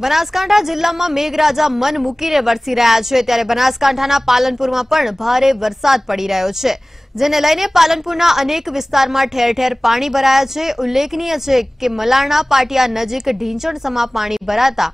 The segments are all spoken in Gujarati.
બનાસકાંઠા જિલ્લામાં મેઘરાજા મન મૂકીને વરસી રહ્યા છે. ત્યારે બનાસકાંઠાના પાલનપુરમાં પણ ભારે વરસાદ પડી રહ્યો છે. જેને લઈને પાલનપુરના અનેક વિસ્તારમાં ઠેર ઠેર પાણી ભરાયા છે. ઉલ્લેખનીય છે કે મલાણા પાટિયા નજીક ઢીંચણસમા પાણી ભરાતા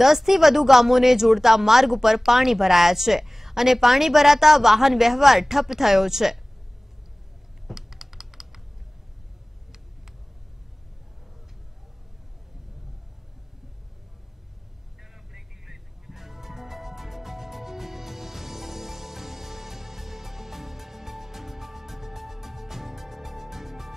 દસથી વધુ ગામોને જોડતા માર્ગ ઉપર પાણી ભરાયા છે અને પાણી ભરાતા વાહન વ્યવહાર ઠપ થયો છે.